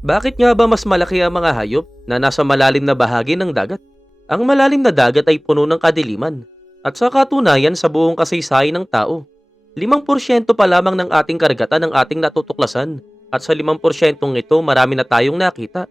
Bakit nga ba mas malaki ang mga hayop na nasa malalim na bahagi ng dagat? Ang malalim na dagat ay puno ng kadiliman at sa katunayan sa buong kasaysayan ng tao. 5% pa lamang ng ating karagatan ang ating natutuklasan at sa 5% ito marami na tayong nakita.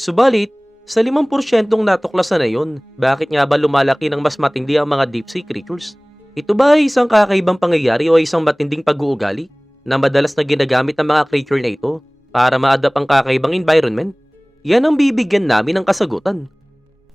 Subalit, sa 5% natuklasan na yon, bakit nga ba lumalaki ng mas matindi ang mga deep sea creatures? Ito ba ay isang kakaibang pangyayari o isang matinding pag-uugali na madalas na ginagamit ng mga creature na ito para ma-adapt ang kakaibang environment? Yan ang bibigyan namin ng kasagutan.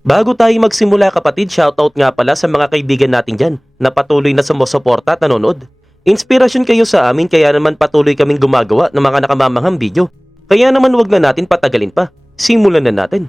Bago tayo magsimula kapatid, shoutout nga pala sa mga kaibigan natin dyan na patuloy na sumusuporta at nanonood. Inspirasyon kayo sa amin kaya naman patuloy kaming gumagawa ng mga nakamamanghang video. Kaya naman wag na natin patagalin pa. Simulan na natin.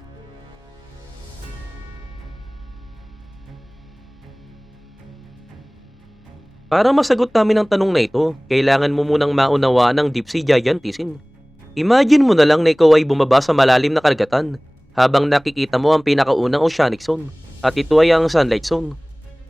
Para masagot namin ang tanong na ito, kailangan mo munang maunawaan ang deep sea giantism. Imagine mo na lang na ikaw ay bumaba sa malalim na karagatan habang nakikita mo ang pinakaunang oceanic zone at ito ay ang sunlight zone.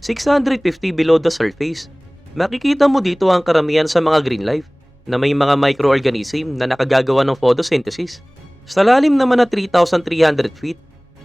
650 below the surface. Makikita mo dito ang karamihan sa mga green life na may mga microorganism na nakagagawa ng photosynthesis. Sa lalim naman na 3,300 feet,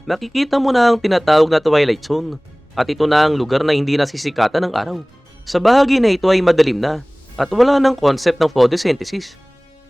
makikita mo na ang tinatawag na twilight zone at ito na ang lugar na hindi nasisikatan ng araw. Sa bahagi na ito ay madilim na at wala ng concept ng photosynthesis.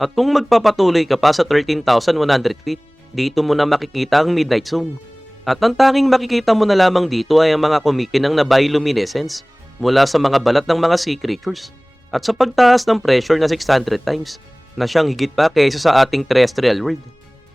At kung magpapatuloy ka pa sa 13,100 feet, dito mo na makikita ang midnight zone. At ang tanging makikita mo na lamang dito ay ang mga kumikinang na bioluminescence mula sa mga balat ng mga sea creatures. At sa pagtaas ng pressure na 600 times, na siyang higit pa kaysa sa ating terrestrial world.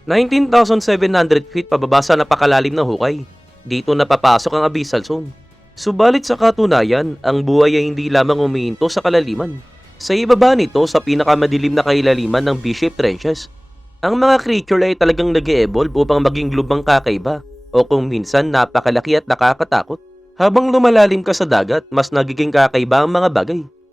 19,700 feet pababa sa napakalalim na hukay. Dito napapasok ang abyssal zone. Subalit sa katunayan, ang buhay ay hindi lamang umihinto sa kalaliman. Sa ibaba nito, sa pinakamadilim na kailaliman ng B-shaped trenches, ang mga creature ay talagang nag evolve upang maging lubang kakaiba o kung minsan napakalaki at nakakatakot. Habang lumalalim ka sa dagat, mas nagiging kakaiba ang mga bagay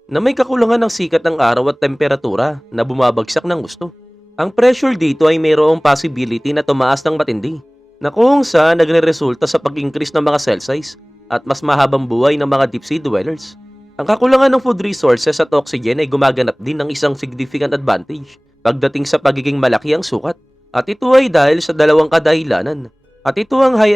na may kakulangan ng sikat ng araw at temperatura na bumabagsak ng gusto. Ang pressure dito ay mayroong possibility na tumaas ng matindi na kung saan nagre-resulta sa pag-increase ng mga cell size at mas mahabang buhay ng mga deep sea dwellers. Ang kakulangan ng food resources at oxygen ay gumaganap din ng isang significant advantage pagdating sa pagiging malaki ang sukat. At ito ay dahil sa dalawang kadahilanan. At ito ang high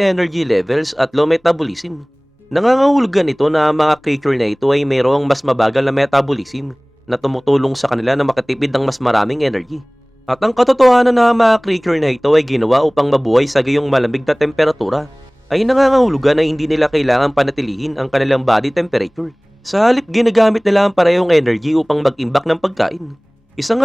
energy levels at low metabolism. Nangangahulugan ito na ang mga creature na ito ay mayroong mas mabagal na metabolism na tumutulong sa kanila na makatipid ng mas maraming energy. At ang katotohanan na ang mga creature na ito ay ginawa upang mabuhay sa gayong malamig na temperatura ay nangangahulugan na hindi nila kailangan panatilihin ang kanilang body temperature. Sa halip ginamit nila ang parehong energy upang mag-imbak ng pagkain. Isang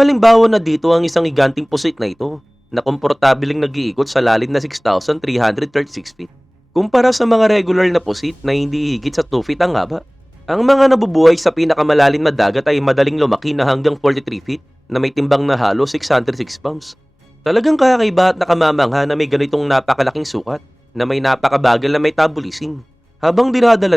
halimbawa na dito ang isang higanting pusit na ito na komportableng nag-iikot sa lalim na 6,336 feet. Kumpara sa mga regular na pusit na hindi higit sa 2 feet ang haba. Ang mga nabubuhay sa pinakamalalim na dagat ay madaling lumaki na hanggang 43 feet na may timbang na halos 606 pounds. Talagang kakaiba at nakamamangha na may ganitong napakalaking sukat na may napakabagal na metabolism habang dinadala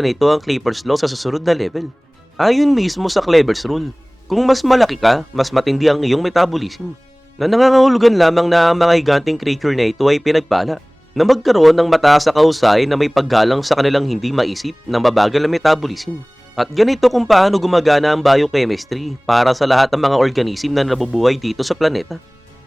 nito ang Clapper's Law sa susunod na level. Ayon mismo sa Clapper's Rule, kung mas malaki ka, mas matindi ang iyong metabolism na nangangahulugan lamang na ang mga higanting creature na ito ay pinagpala na magkaroon ng mataas na kahusayan na may paggalang sa kanilang hindi maisip na mabagal na metabolism. At ganito kung paano gumagana ang biochemistry para sa lahat ng mga organism na nabubuhay dito sa planeta.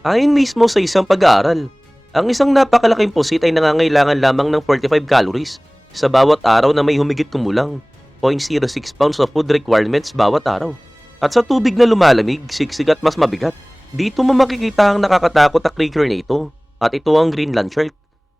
Ayon mismo sa isang pag-aaral, ang isang napakalaking pusit ay nangangailangan lamang ng 45 calories sa bawat araw na may humigit kumulang 0.06 pounds of food requirements bawat araw. At sa tubig na lumalamig, siksig at mas mabigat, dito mo makikita ang nakakatakot na creature na ito at ito ang Greenland shark.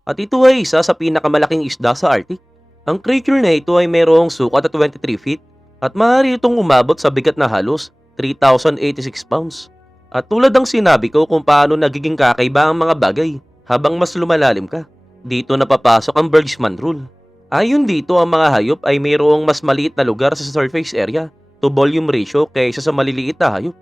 At ito ay isa sa pinakamalaking isda sa Arctic. Ang creature na ito ay mayroong sukat at 23 feet at maaari itong umabot sa bigat na halos 3,086 pounds. At tulad ng sinabi ko kung paano nagiging kakaiba ang mga bagay habang mas lumalalim ka. Dito napapasok ang Bergman Rule. Ayon dito ang mga hayop ay mayroong mas maliit na lugar sa surface area to volume ratio kaysa sa maliliit na hayop.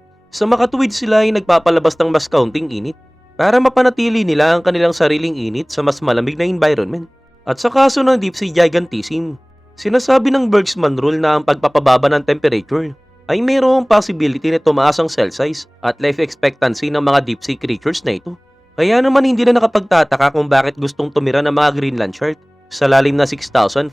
Sa makatuwid sila ay nagpapalabas ng mas kaunting init para mapanatili nila ang kanilang sariling init sa mas malamig na environment. At sa kaso ng deep sea gigantism, sinasabi ng Bergman rule na ang pagpapababa ng temperature ay mayroong possibility na tumaas ang cell size at life expectancy ng mga deep sea creatures na ito. Kaya naman hindi na nakapagtataka kung bakit gustong tumira ng mga Greenland shark sa lalim na 6,525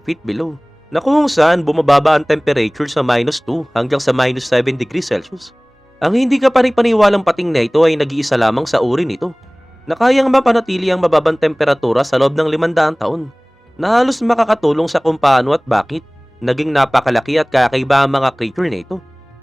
feet below na kung saan bumababa ang temperature sa minus 2 hanggang sa minus 7 degrees Celsius. Ang hindi ka panipaniwalang pating na ito ay nag-iisa lamang sa uri nito na kayang mapanatili ang mababang temperatura sa loob ng 500 taon na halos makakatulong sa kung paano at bakit naging napakalaki at kakaiba ang mga creature na ito.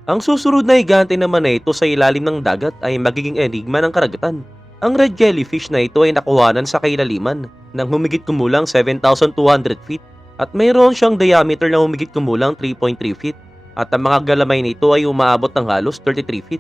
Ang susunod na higante naman na ito sa ilalim ng dagat ay magiging enigma ng karagatan. Ang red jellyfish na ito ay nakuhanan sa kailaliman ng humigit kumulang 7,200 feet at mayroon siyang diameter na humigit kumulang 3.3 feet at ang mga galamay nito ay umaabot ng halos 33 feet.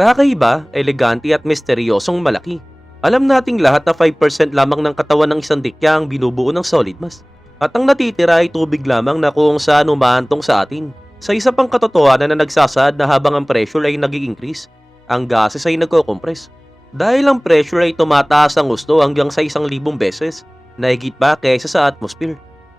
Kakaiba, elegante at misteryosong malaki. Alam nating lahat na 5% lamang ng katawan ng isang dikya ang binubuo ng solid mass. At ang natitira ay tubig lamang na kung saan umahantong sa atin. Sa isa pang katotohanan na nagsasaad na habang ang pressure ay nag-increase, ang gases ay nagko-compress. Dahil ang pressure ay tumataas ang gusto hanggang sa isang libong beses, na higit pa kaysa sa atmosphere.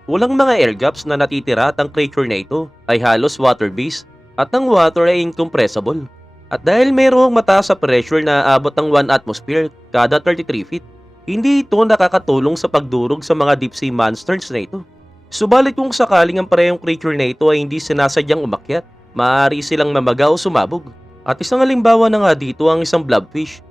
Walang mga air gaps na natitira at ang creature na ito ay halos water-based at ang water ay incompressible. At dahil mayroong mataas sa pressure na abot ng 1 atmosphere kada 33 feet, hindi ito nakakatulong sa pagdurog sa mga deep sea monsters na ito. Subalit kung sakaling ang parehong creature na ito ay hindi sinasadyang umakyat, maaari silang mamaga o sumabog. At isang halimbawa na nga dito ang isang blobfish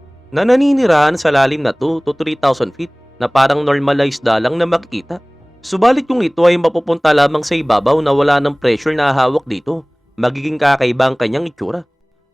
na naninirahan sa lalim na 2 to 3,000 feet na parang normalized dalang na makikita. Subalit kung ito ay mapupunta lamang sa ibabaw na wala ng pressure na hawak dito, magiging kakaiba ang kanyang itsura.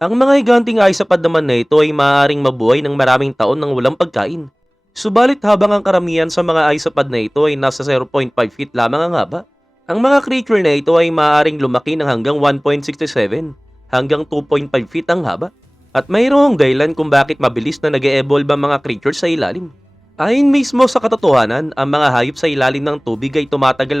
Ang mga higanting isapad naman na ito ay maaaring mabuhay ng maraming taon nang walang pagkain. Subalit habang ang karamihan sa mga isapad na ito ay nasa 0.5 feet lamang ang haba, ang mga creature na ito ay maaaring lumaki ng hanggang 1.67 hanggang 2.5 feet ang haba. At mayroong dahilan kung bakit mabilis na nag evolve ang mga creature sa ilalim. Ayon mismo sa katotohanan, ang mga hayop sa ilalim ng tubig ay tumatagal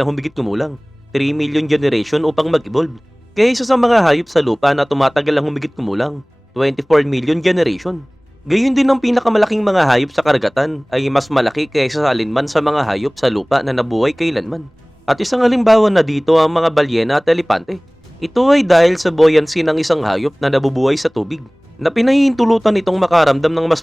ng humigit kumulang 3 million generation upang mag-evolve. Kaysa sa mga hayop sa lupa na tumatagal ng humigit kumulang 24 million generation. Gayun din ang pinakamalaking mga hayop sa karagatan ay mas malaki kaysa sa alinman sa mga hayop sa lupa na nabuhay kailanman. At isang halimbawa na dito ang mga balyena at elepante. Ito ay dahil sa buoyancy ng isang hayop na nabubuhay sa tubig na pinahihintulutan itong makaramdam ng mas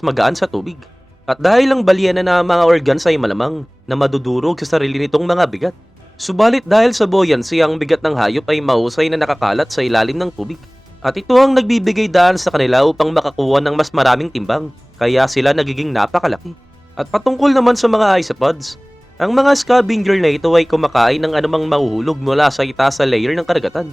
magaan sa tubig. At dahil ang balyena na mga organs ay malamang na madudurog sa sarili nitong mga bigat. Subalit dahil sa buoyancy ang bigat ng hayop ay mahusay na nakakalat sa ilalim ng tubig. At ito ang nagbibigay daan sa kanila upang makakuha ng mas maraming timbang, kaya sila nagiging napakalaki. At patungkol naman sa mga isopods, ang mga scavenger na ito ay kumakain ng anumang mahuhulog mula sa itaas sa layer ng karagatan.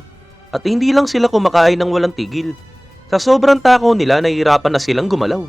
At hindi lang sila kumakain ng walang tigil. Sa sobrang takaw nila, nahihirapan na silang gumalaw.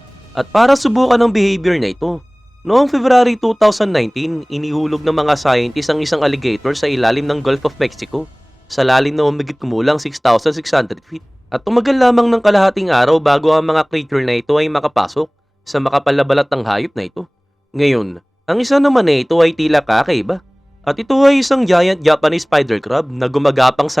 At para subukan ang behavior na ito, noong February 2019, inihulog ng mga scientists ang isang alligator sa ilalim ng Gulf of Mexico sa lalim na humigit kumulang 6,600 feet. At tumagal lamang ng kalahating araw bago ang mga creature na ito ay makapasok sa makapalabalat ng hayop na ito. Ngayon, ang isa naman na ito ay tila kakaiba. At ito ay isang giant Japanese spider crab na gumagapang sa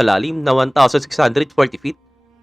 lalim na 1,640 feet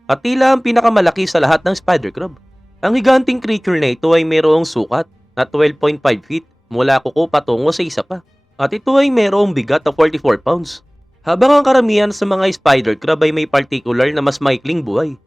at tila ang pinakamalaki sa lahat ng spider crab. Ang higanting creature na ito ay mayroong sukat na 12.5 feet mula kuko patungo sa isa pa. At ito ay mayroong bigat na 44 pounds. Habang ang karamihan sa mga spider crab ay may particular na mas maikling buhay.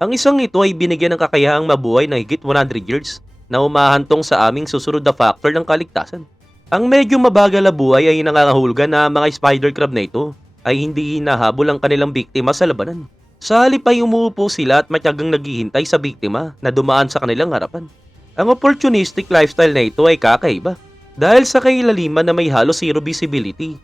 Ang isang ito ay binigyan ng kakayahang mabuhay na higit 100 years na umahantong sa aming susunod na factor ng kaligtasan. Ang medyo mabagal na buhay ay nangangahulugan na mga spider crab na ito ay hindi hinahabol ang kanilang biktima sa labanan. Sa halip ay umuupo sila at matyagang naghihintay sa biktima na dumaan sa kanilang harapan. Ang opportunistic lifestyle na ito ay kakaiba. Dahil sa kailaliman na may halos zero visibility,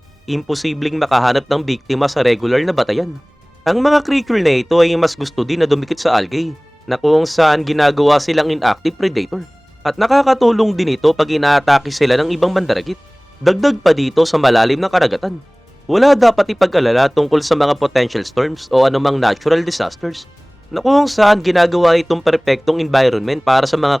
imposibleng makahanap ng biktima sa regular na batayan. Ang mga creature na ito ay mas gusto din na dumikit sa algae, na kung saan ginagawa silang inactive predator. At nakakatulong din ito pag inaatake sila ng ibang mandaragit. Dagdag pa dito sa malalim na karagatan. Wala dapat ipag-alala tungkol sa mga potential storms o anumang natural disasters na kung saan ginagawa itong perpektong environment para sa mga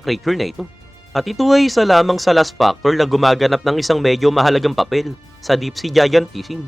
creature na ito. At ito ay isa lamang sa last factor na gumaganap ng isang medyo mahalagang papel sa deep sea giantism.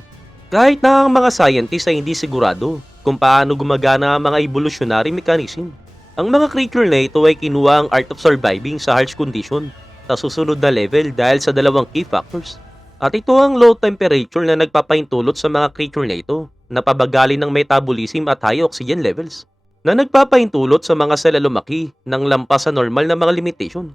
Kahit na ang mga scientists ay hindi sigurado kung paano gumagana ang mga evolutionary mechanism. Ang mga creature na ito ay kinuha ang art of surviving sa harsh condition sa susunod na level dahil sa dalawang key factors. At ito ang low temperature na nagpapaintulot sa mga creature na ito na pabagali ng metabolism at high oxygen levels na nagpapaintulot sa mga sela lumaki ng lampas sa normal na mga limitation.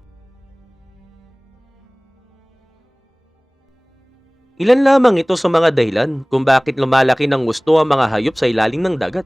Ilan lamang ito sa mga dahilan kung bakit lumalaki ng gusto ang mga hayop sa ilalim ng dagat.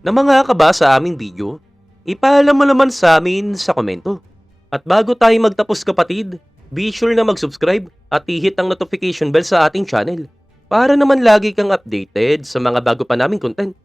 Na mga ka ba sa aming video, Ipaalam mo naman sa amin sa komento. At bago tayo magtapos kapatid, be sure na mag-subscribe at i-hit ang notification bell sa ating channel para naman lagi kang updated sa mga bago pa naming content.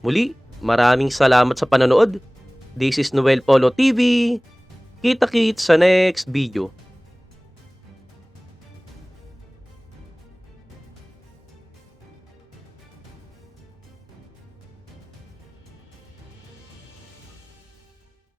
Muli, maraming salamat sa panonood. This is Noel Polo TV. Kita-kits sa next video.